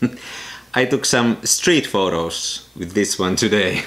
I took some street photos with this one today.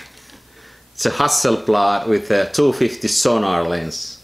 It's a Hasselblad with a 250 Sonnar lens.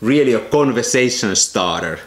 Really a conversation starter.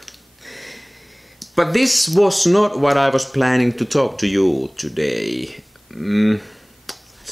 But this was not what I was planning to talk to you today. Mm,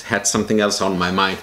had something else on my mind.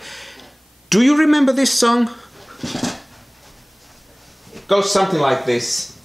Do you remember this song? It goes something like this.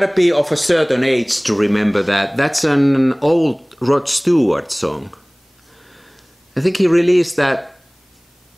Gotta be of a certain age to remember that. That's an old Rod Stewart song. I think he released that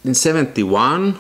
in 71.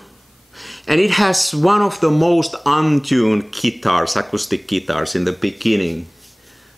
And it has one of the most untuned guitars, acoustic guitars, in the beginning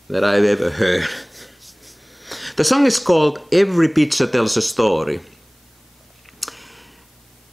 that I've ever heard. The song is called Every Picture Tells a Story.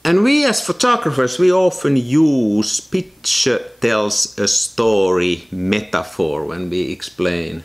And we as photographers, we often use picture tells a story metaphor when we explain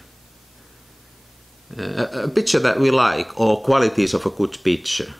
uh, a picture that we like or qualities of a good picture.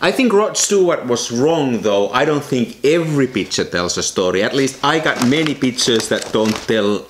I think Rod Stewart was wrong though. I don't think every picture tells a story. At least I got many pictures that don't tell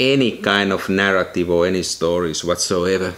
any kind of narrative or any stories whatsoever.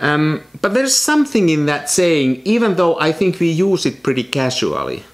Um, but there's something in that saying, even though I think we use it pretty casually,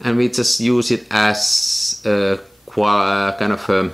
and we just use it as a kind of a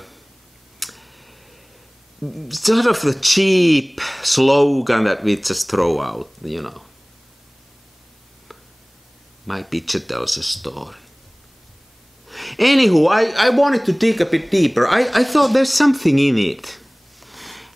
sort of the cheap slogan that we just throw out, you know. My picture tells a story. Anywho, I, I wanted to dig a bit deeper. I, I thought there's something in it.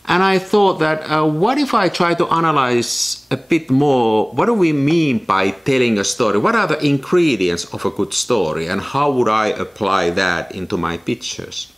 And I thought that uh, what if I try to analyze a bit more what do we mean by telling a story? What are the ingredients of a good story and how would I apply that into my pictures?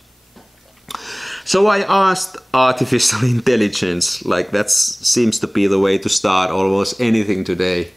So I asked artificial intelligence, like that seems to be the way to start almost anything today.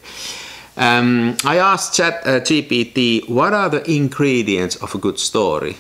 Um, I asked Chat uh, GPT, what are the ingredients of a good story?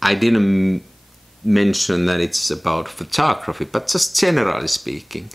I didn't mention that it's about photography, but just generally speaking.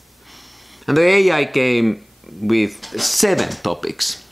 And the AI came with seven topics.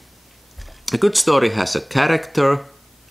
A good story has a character,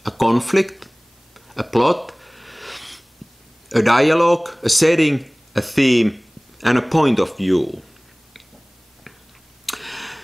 a conflict, a plot, a dialogue, a setting, a theme, and a point of view.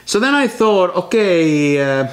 So then I thought, okay, uh,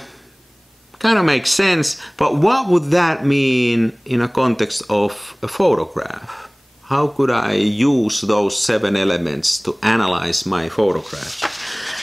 kind of makes sense, but what would that mean in a context of a photograph? How could I use those seven elements to analyze my photograph?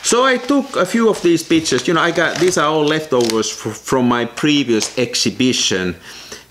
So I took a few of these pictures. You know, I got these are all leftovers from my previous exhibition.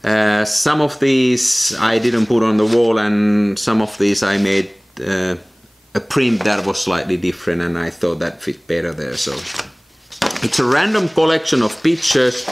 Uh, some of these I didn't put on the wall, and some of these I made uh, a print that was slightly different, and I thought that fit better there. So it's a random collection of pictures.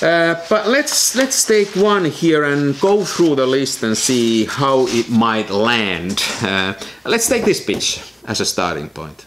Uh, but let's let's take one here and go through the list and see how it might land. Uh, let's take this picture as a starting point.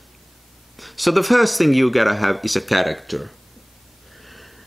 So the first thing you gotta have is a character.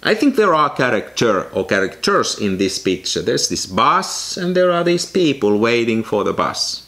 I think there are character or characters in this picture. There's this bus and there are these people waiting for the bus.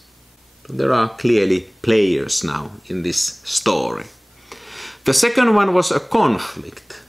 There are clearly players now in this story. The second one was a conflict.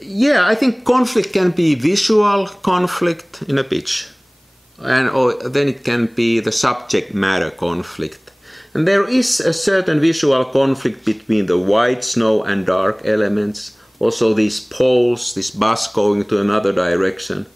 Yeah, I think conflict can be visual conflict in a pitch. And or then it can be the subject matter conflict. And there is a certain visual conflict between the white snow and dark elements. Also these poles, this bus going to another direction.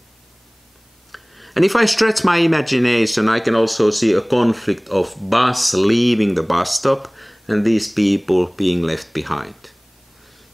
And if I stretch my imagination, I can also see a conflict of bus leaving the bus stop and these people being left behind.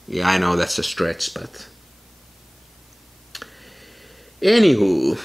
Yeah, I know that's a stretch, but. Anywho,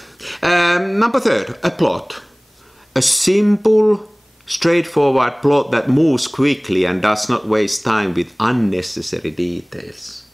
um, number third, a plot. A simple, straightforward plot that moves quickly and does not waste time with unnecessary details.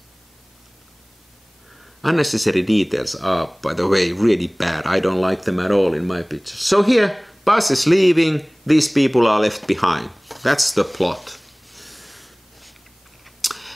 Unnecessary details are, by the way, really bad. I don't like them at all in my pictures. So here, bus is leaving, these people are left behind. That's the plot.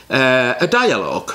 Uh, a dialogue.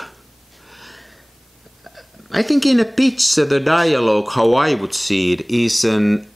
I think in a picture, the dialogue, how I would see it, is an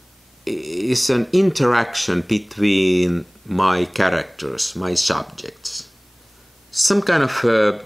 is an interaction between my characters, my subjects. Some kind of a,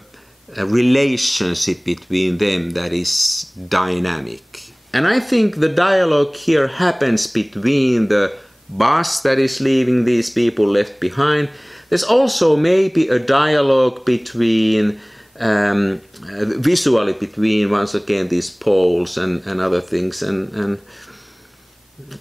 a relationship between them that is dynamic. And I think the dialogue here happens between the bus that is leaving these people left behind. There's also maybe a dialogue between um, visually between once again these poles and, and other things and, and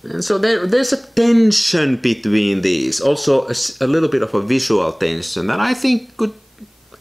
and so there, there's a tension between these, also a, a, little bit of a visual tension that I think could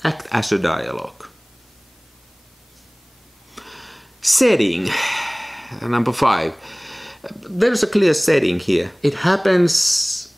act as a dialogue. Setting, number five. There's a clear setting here. It happens.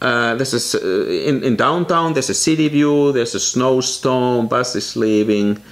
Uh, there's a, uh, in, in downtown. There's a city view. There's a snowstorm. Bus is leaving.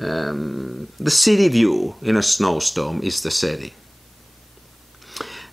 Um, the city view in a snowstorm is the setting.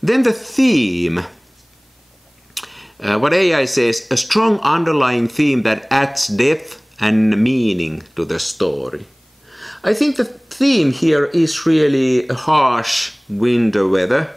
Then the theme. Uh, what AI says, a strong underlying theme that adds depth and meaning to the story. I think the theme here is really harsh winter weather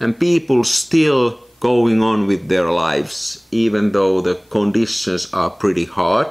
and people still going on with their lives even though the conditions are pretty hard.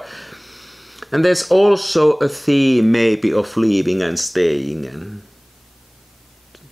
And there's also a theme maybe of leaving and staying and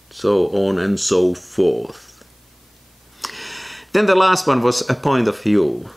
so on and so forth. Then the last one was a point of view.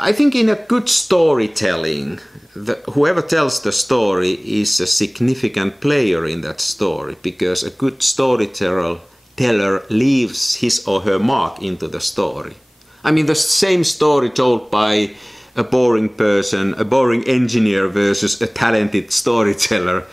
I think in a good storytelling, the, whoever tells the story is a significant player in that story because a good storyteller teller leaves his or her mark into the story. I mean, the same story told by a boring person, a boring engineer versus a talented storyteller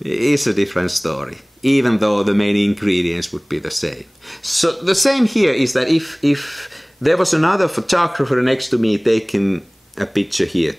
is a different story even though the main ingredients would be the same. So the same here is that if, if there was another photographer next to me taking a picture here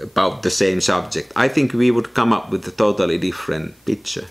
about the same subject, I think we would come up with a totally different picture.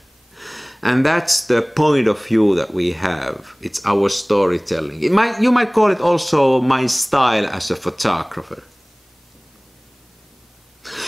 And that's the point of view that we have. It's our storytelling. It might, you might call it also my style as a photographer.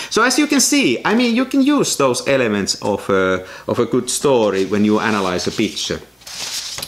So as you can see, I mean, you can use those elements of a, of a good story when you analyze a picture.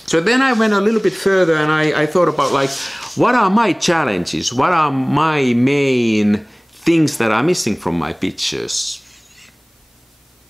So then I went a little bit further and I, I thought about like, what are my challenges? What are my main things that are missing from my pictures?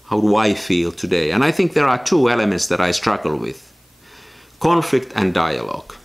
How do I feel today? And I think there are two elements that I struggle with. Conflict and dialogue.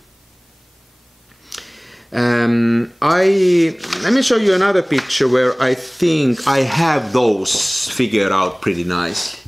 Um, I let me show you another picture where I think I have those figured out pretty nicely.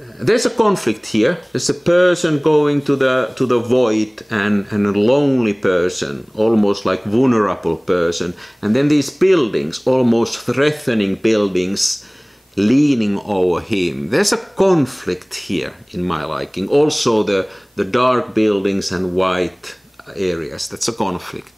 There's a conflict here. There's a person going to the to the void and, and a lonely person, almost like vulnerable person, and then these buildings, almost threatening buildings, leaning over him. There's a conflict here in my liking. Also the the dark buildings and white areas. That's a conflict.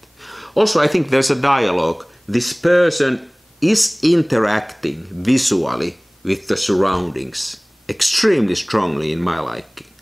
Also, I think there's a dialogue. This person is interacting visually with the surroundings extremely strongly in my liking.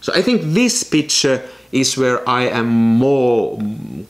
So I think this picture is where I am more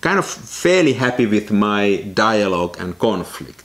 kind of fairly happy with my dialogue and conflict.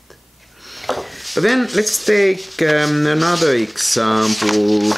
But then let's take um, another example.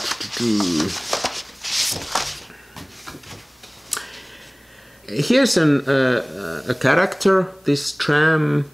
here's an, uh, a character, this tram,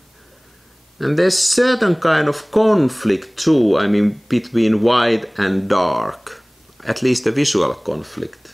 and there's certain kind of conflict too, I mean, between white and dark, at least a visual conflict.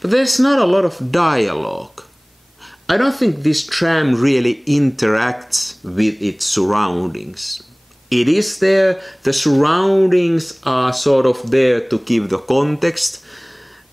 But there's not a lot of dialogue. I don't think this tram really interacts with its surroundings. It is there, the surroundings are sort of there to give the context,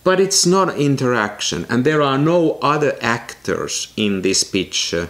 but it's not interaction, and there are no other actors in this picture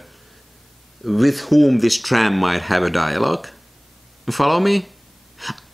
with whom this tram might have a dialogue. Follow me?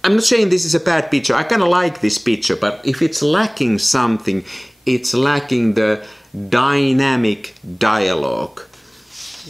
I'm not saying this is a bad picture. I kind of like this picture, but if it's lacking something, it's lacking the dynamic dialogue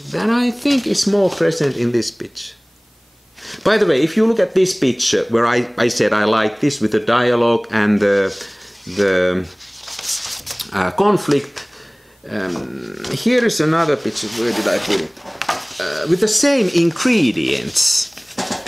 that I think is more present in this picture. By the way, if you look at this picture where I, I said I like this with the dialogue and the, the uh, conflict, um, here is another picture. Where did I put it? Uh, with the same ingredients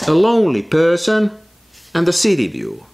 a lonely person and the city view.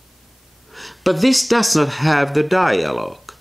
But this does not have the dialogue.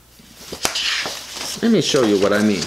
Let me show you what I mean.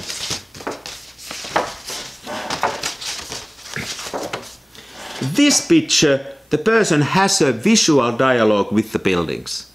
This picture, the person has a visual dialogue with the buildings.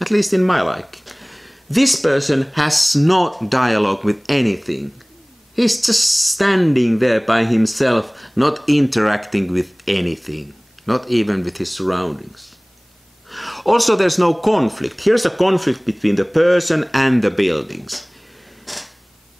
At least in my like. This person has no dialogue with anything. He's just standing there by himself, not interacting with anything, not even with his surroundings. Also, there's no conflict. Here's a conflict between the person and the buildings.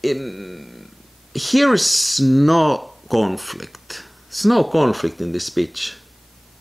In, here is no conflict. There's no conflict in this speech.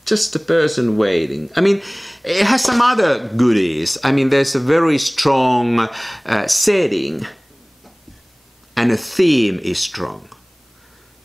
Just a person waiting. I mean, it has some other goodies. I mean, there's a very strong uh, setting and a theme is strong.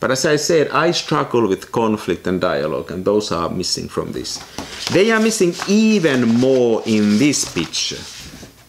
But as I said, I struggle with conflict and dialogue, and those are missing from this. They are missing even more in this picture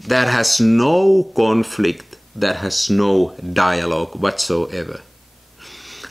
that has no conflict, that has no dialogue whatsoever.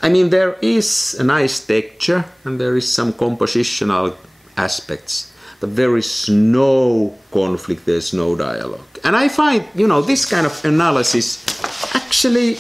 I mean, there is a nice texture and there is some compositional aspects, but there is no conflict, there's no dialogue. And I find, you know, this kind of analysis actually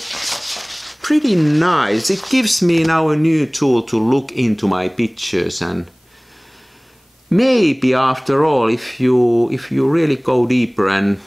pretty nice. It gives me now a new tool to look into my pictures and maybe after all if you if you really go deeper and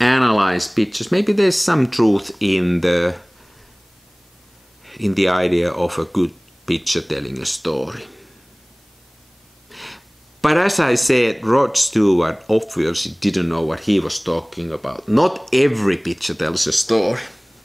analyze pictures maybe there's some truth in the in the idea of a good picture telling a story. But as I said, Rod Stewart obviously didn't know what he was talking about. Not every picture tells a story.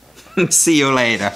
See you later.